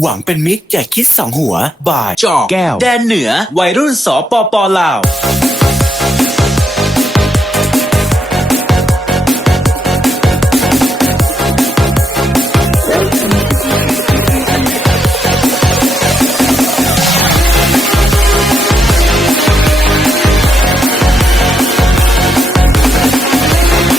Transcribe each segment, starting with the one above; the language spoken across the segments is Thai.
หวังเป็นมิตรแก่คิดสองหัว บ่ายจอกแก้ว แดนเหนือ วัยรุ่นสปปลาว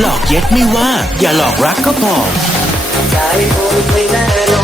หลอกเย็ดไม่ว่า อย่าหลอกรักก็พอ Dai, puro ko'y nalo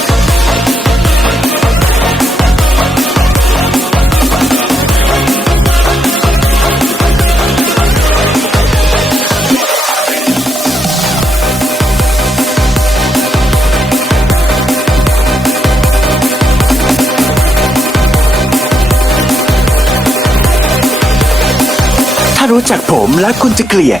รู้จักผมและคุณจะเกลียด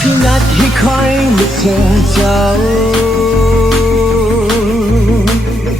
ที่นัดให้คอยนึกถึงเจ้า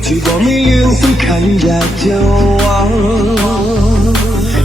ที่บอกไม่ยืนสำคัญอยากจะหวัง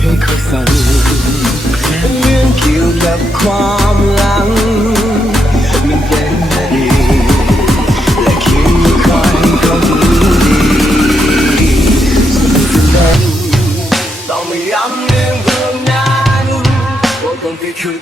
ให้เขาสั่งเรื่องเกี่ยวกับความหลัง คือ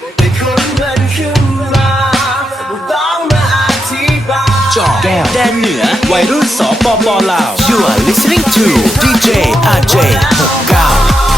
แก้วแดนเหนือ วัยรุ่นสปปลาว You are listening to DJ RJ 69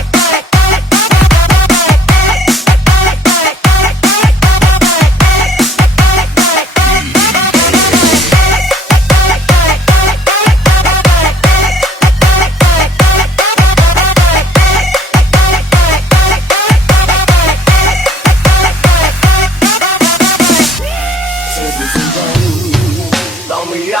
You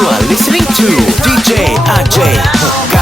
are listening to DJ AJ.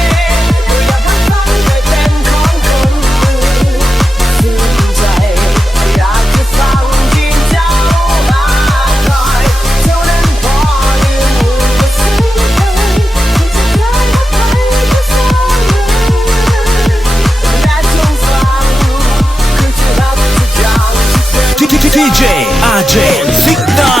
Jam Victor.